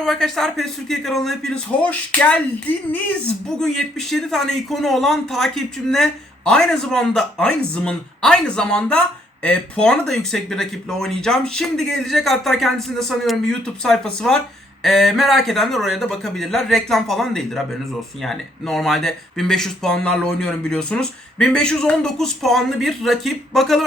merhaba arkadaşlar. PES Türkiye kanalına hepiniz hoş geldiniz. Bugün 77 tane ikonu olan takipçimle aynı zamanda aynı zaman aynı zamanda e, puanı da yüksek bir rakiple oynayacağım. Şimdi gelecek hatta kendisinde sanıyorum bir YouTube sayfası var. E, merak edenler oraya da bakabilirler. Reklam falan değildir haberiniz olsun yani. Normalde 1500 puanlarla oynuyorum biliyorsunuz. 1519 puanlı bir rakip. Bakalım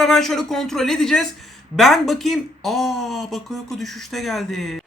hemen şöyle kontrol edeceğiz. Ben bakayım. Aa Bakayoko düşüşte geldi.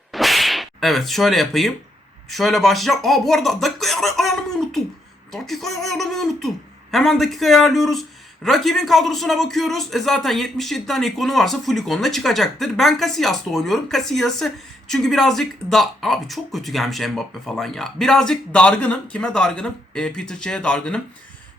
Evet şöyle yapayım. Şöyle başlayacağım. Aa bu arada dakikayı ay- ayarlamayı unuttum. Dakikayı ayarlamayı unuttum. Hemen dakikayı ayarlıyoruz. Rakibin kadrosuna bakıyoruz. E zaten 77 tane ikonu varsa full ikonla çıkacaktır. Ben Casillas'ta oynuyorum. Casillas'ı çünkü birazcık da abi çok kötü gelmiş Mbappe falan ya. Birazcık dargınım. Kime dargınım? E, Peter Çe'ye dargınım.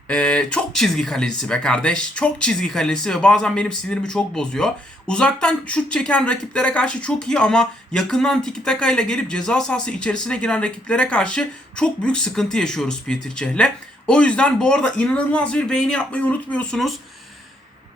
Ee, çok çizgi kalecisi be kardeş. Çok çizgi kalecisi ve bazen benim sinirimi çok bozuyor. Uzaktan şut çeken rakiplere karşı çok iyi ama yakından tiki taka ile gelip ceza sahası içerisine giren rakiplere karşı çok büyük sıkıntı yaşıyoruz Peter Çeh'le. O yüzden bu arada inanılmaz bir beğeni yapmayı unutmuyorsunuz.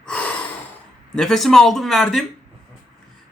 Nefesimi aldım verdim.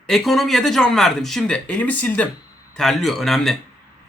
Ekonomiye de can verdim. Şimdi elimi sildim. Terliyor önemli.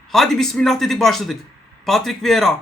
Hadi bismillah dedik başladık. Patrick Vieira.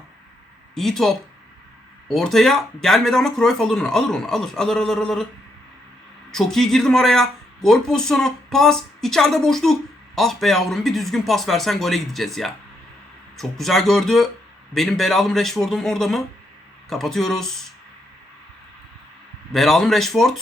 İyi top. Ortaya gelmedi ama Cruyff alır onu. Alır onu. Alır. Alır alır alır. Çok iyi girdim araya. Gol pozisyonu. Pas. içeride boşluk. Ah be yavrum bir düzgün pas versen gole gideceğiz ya. Çok güzel gördü. Benim belalım Rashford'um orada mı? Kapatıyoruz. Belalım Rashford.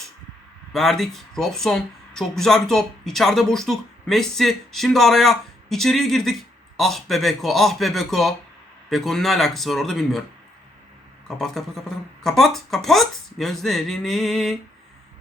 Verdik. Robson. Çok güzel bir top. İçeride boşluk. Messi. Şimdi araya. içeriye girdik. Ah be Beko. Ah be Beko. Beko'nun ne alakası var orada bilmiyorum. Kapat kapat kapat kapat. Kapat gözlerini.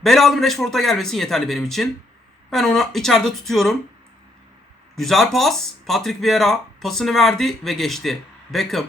Belalım Rashford'a gelmesin yeterli benim için. Ben onu içeride tutuyorum. Güzel pas. Patrick Vieira pasını verdi ve geçti. Beckham.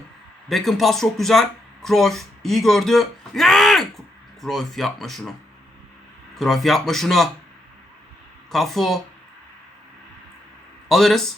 Beckham pas çok güzel. Cruyff iyi gördü. Cruyff yapma şunu. Cruyff yapma şunu. Kafu. Alırız.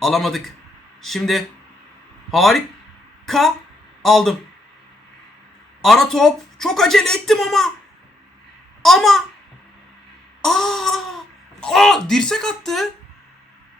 Alamadık. Şimdi harika aldım. Ara top. Çok acele ettim ama. Ama. Aa! Aa! Dirsek attı.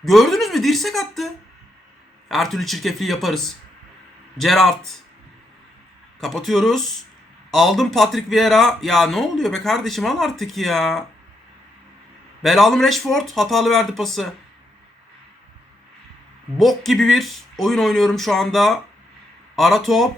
Gördünüz mü? Dirsek attı. Her türlü çirkefliği yaparız. Gerrard. Kapatıyoruz. Aldım Patrick Vieira. Ya ne oluyor be kardeşim al artık ya. Belalım Rashford hatalı verdi pası. Bok gibi bir oyun oynuyorum şu anda. Ara top.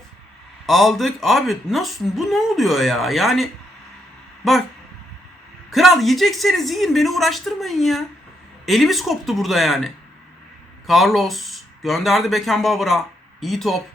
Aldık. Abi nasıl bu ne oluyor ya? Yani bak Kral yiyecekseniz yiyin beni uğraştırmayın ya. Elimiz koptu burada yani. Carlos gönderdi Beckenbauer'a. İyi top.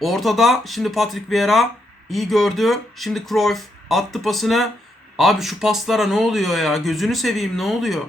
Ortada şimdi Patrick Vieira iyi gördü. Şimdi Cruyff attı pasını. Abi şu paslara ne oluyor ya? Gözünü seveyim ne oluyor?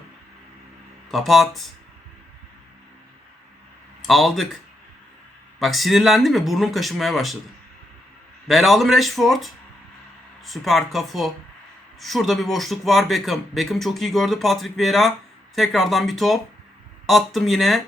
Kapat. Aldık. Bak sinirlendi mi? Burnum kaşınmaya başladı. Belalım Rashford. Süper kafu. Şurada bir boşluk var Beckham. Beckham çok iyi gördü Patrick Vieira. Tekrardan bir top. Attım yine.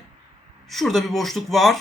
Şurada bir boşluk var.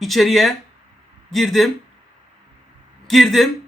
İçeriye girdim. Girdim.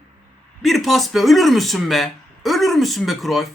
Bir pas be. Ölür müsün be? Ölür müsün be Cruyff?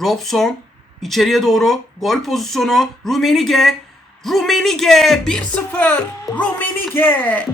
Robson içeriye doğru gol pozisyonu. Rumenige. Rumenige 1-0. Rumenige.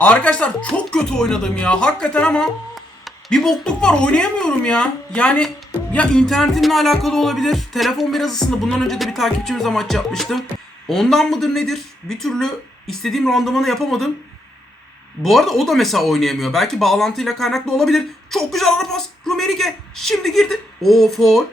Arkadaşlar çok kötü oynadım ya. Hakikaten ama bir bokluk var oynayamıyorum ya. Yani ya internetimle alakalı olabilir. Telefon biraz ısındı. Bundan önce de bir takipçimizle maç yapmıştım. Ondan mıdır nedir? Bir türlü istediğim randımanı yapamadım. Bu arada o da mesela oynayamıyor. Belki bağlantıyla kaynaklı olabilir. Çok güzel ara pas. Rumenige şimdi girdi. O foul.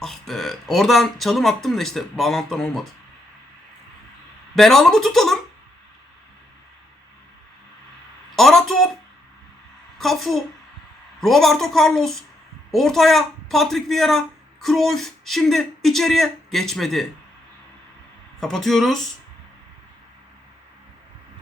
Ah be. Oradan çalım attım da işte bağlantıdan olmadı. Belalımı tutalım. Ara top. Cafu, Roberto Carlos, ortaya Patrick Vieira, Cruyff, şimdi içeriye geçmedi. Kapatıyoruz.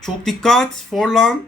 Çok dikkat Forlan.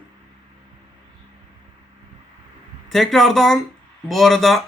Tekrardan bu arada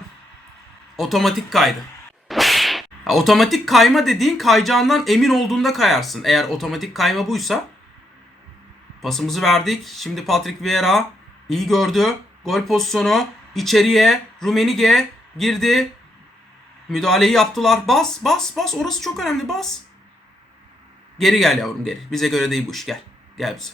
otomatik kaydı. Ha, otomatik kayma dediğin kayacağından emin olduğunda kayarsın. Eğer otomatik kayma buysa. Pasımızı verdik. Şimdi Patrick Vieira iyi gördü. Gol pozisyonu içeriye Rumenige girdi. Müdahaleyi yaptılar. Bas bas bas orası çok önemli bas. Geri gel yavrum geri. Bize göre değil bu iş gel. Gel bize.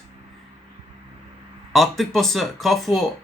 Attık pası. Kafu.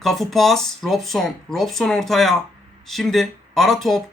Kafu pas. Robson. Robson ortaya. Şimdi ara top.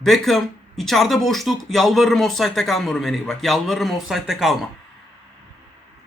Beckham. İçeride boşluk. Yalvarırım offside'de kalma Rummenigge. Bak yalvarırım offside'de kalma.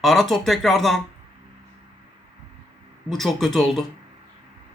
Ara top tekrardan. Bu çok kötü oldu.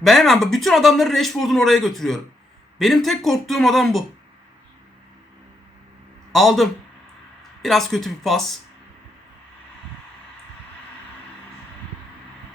Ben hemen bütün adamları Rashford'un oraya götürüyorum. Benim tek korktuğum adam bu. Aldım. Biraz kötü bir pas.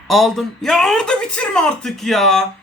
Aldım. Ya orada bitirme artık ya.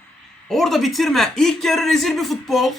Orada bitirme. İlk yarı rezil bir futbol.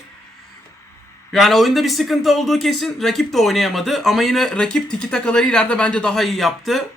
Yani oyunda bir sıkıntı olduğu kesin. Rakip de oynayamadı. Ama yine rakip tiki takaları ileride bence daha iyi yaptı.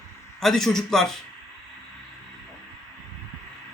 Hadi çocuklar.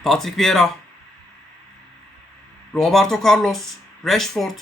Patrick Vieira. Roberto Carlos. Rashford.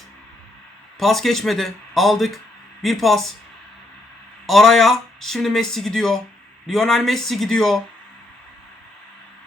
Pas geçmedi. Aldık. Bir pas. Araya. Şimdi Messi gidiyor. Lionel Messi gidiyor.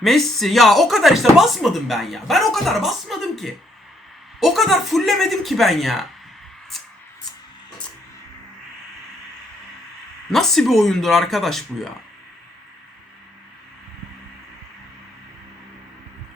Messi. Ya o kadar işte basmadım ben ya. Ben o kadar basmadım ki. O kadar fullemedim ki ben ya. Nasıl bir oyundur arkadaş bu ya?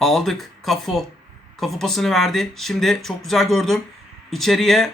Aldık. Kafu. Kafu pasını verdi. Şimdi çok güzel gördüm. İçeriye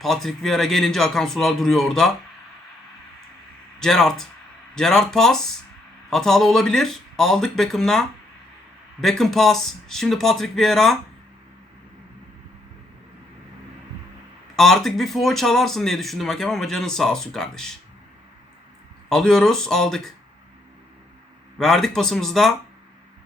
Patrick Vieira gelince akan sular duruyor orada. Gerrard. Gerrard pas. Hatalı olabilir. Aldık Beckham'la. Beckham pas. Şimdi Patrick Vieira. Artık bir foul çalarsın diye düşündüm hakem ama canın sağ olsun kardeş. Alıyoruz. Aldık. Verdik pasımızı da.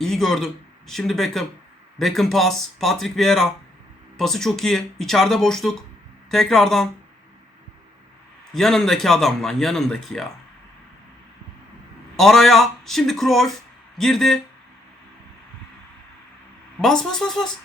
İyi gördüm. Şimdi Beckham. Beckham pas. Patrick Vieira. Pası çok iyi. İçeride boşluk. Tekrardan. Yanındaki adam lan. Yanındaki ya. Araya. Şimdi Cruyff. Girdi. Bas bas bas bas.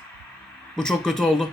Bu çok kötü oldu.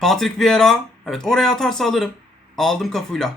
Patrick Vieira. Evet oraya atarsa alırım. Aldım kafuyla.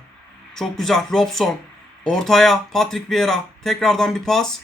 Çok güzel. Robson. Ortaya Patrick Vieira. Tekrardan bir pas.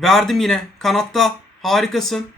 Verdim yine. Kanatta. Harikasın.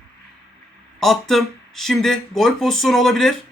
Attım. Şimdi gol pozisyonu olabilir.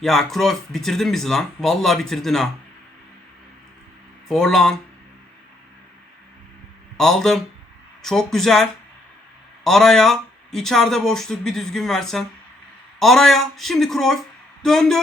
Ya Cruyff bitirdin bizi lan. Vallahi bitirdin ha. Forlan. Aldım. Çok güzel. Araya. içeride boşluk bir düzgün versen. Araya. Şimdi Cruyff. Döndü.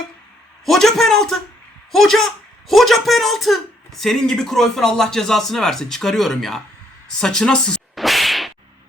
Hoca penaltı. Hoca. Hoca penaltı. Senin gibi Cruyff'un Allah cezasını versin. Çıkarıyorum ya. Saçına sıs...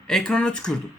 Ekrana tükürdüm.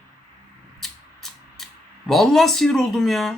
Vallahi sinir oldum ya.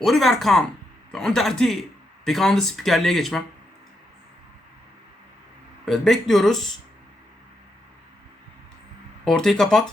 Oliver Kahn. On derdi. Anda spikerliğe geçmem. Evet bekliyoruz. Ortayı kapat.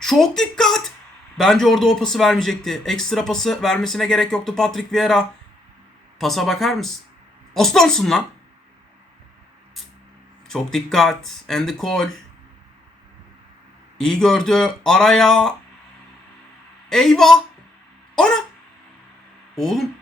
Çok dikkat. Bence orada o pası vermeyecekti. Ekstra pası vermesine gerek yoktu Patrick Vieira. Pasa bakar mısın? Aslansın lan. Çok dikkat. Andy Cole. İyi gördü. Araya. Eyvah. Ana. Oğlum.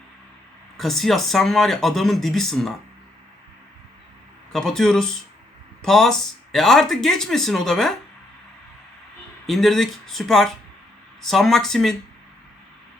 Casillas sen var ya adamın dibisin lan. Kapatıyoruz. Pas. E artık geçmesin o da be. İndirdik. Süper. San Maximin.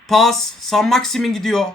Pas. San Maximin gidiyor.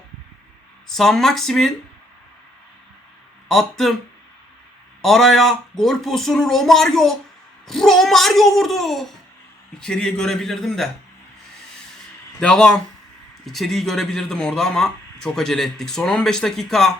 San Maximin. Attım. Araya. Gol pozisyonu Romario. Romario vurdu. İçeriye görebilirdim de. Devam. İçeriği görebilirdim orada ama çok acele ettik. Son 15 dakika.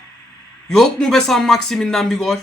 Yok mu be San Maximin'den bir gol?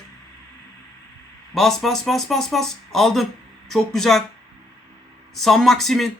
Bas bas bas bas bas. Aldım. Çok güzel. San Maximin.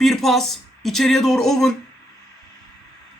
Bir pas. İçeriye doğru Owen.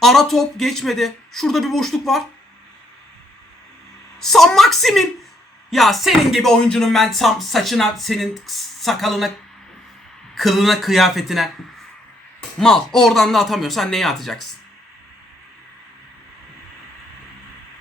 Ara top geçmedi. Şurada bir boşluk var. San Maximin. Ya senin gibi oyuncunun ben sam saçına, senin sakalına, kılına, kıyafetine mal. Oradan da atamıyorsan neye atacaksın?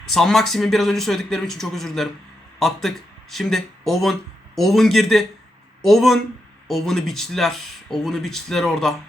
San Maximin biraz önce söylediklerim için çok özür dilerim. Attık. Şimdi Owen. Owen girdi. Owen. Owen'ı biçtiler. Owen'ı biçtiler orada.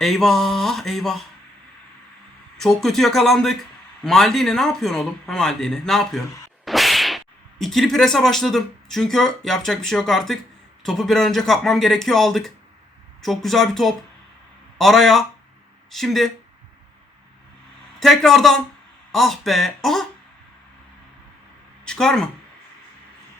Eyvah eyvah. Çok kötü yakalandık. Maldini ne yapıyorsun oğlum? Ha Maldini ne yapıyorsun? İkili prese başladım. Çünkü yapacak bir şey yok artık. Topu bir an önce kapmam gerekiyor aldık. Çok güzel bir top. Araya. Şimdi. Tekrardan. Ah be. Aha. Çıkar mı?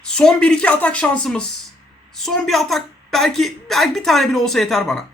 Son 1-2 atak şansımız. Son bir atak belki belki bir tane bile olsa yeter bana.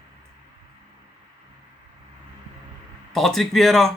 Patrick Vieira.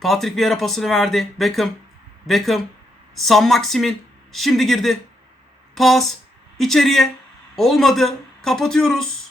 Patrick Vieira pasını verdi. Beckham. Beckham. San Maximin. Şimdi girdi. Pas. içeriye. Olmadı. Kapatıyoruz.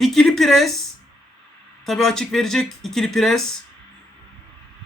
İkili pres. Tabi açık verecek ikili pres.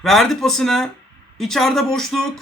Verdi pasını. İçeride boşluk.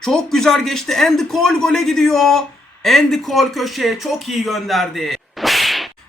Çok güzel geçti. Andy Cole gole gidiyor. Andy Cole köşeye çok iyi gönderdi.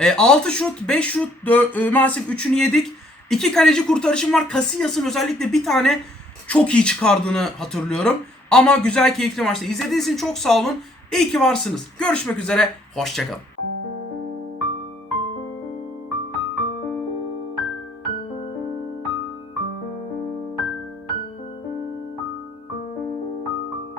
E, 6 şut, 5 şut, dö- e, maalesef 3'ünü yedik. 2 kaleci kurtarışım var. Casillas'ın özellikle bir tane çok iyi çıkardığını hatırlıyorum. Ama güzel keyifli maçta. İzlediğiniz için çok sağ olun. İyi ki varsınız. Görüşmek üzere. Hoşçakalın.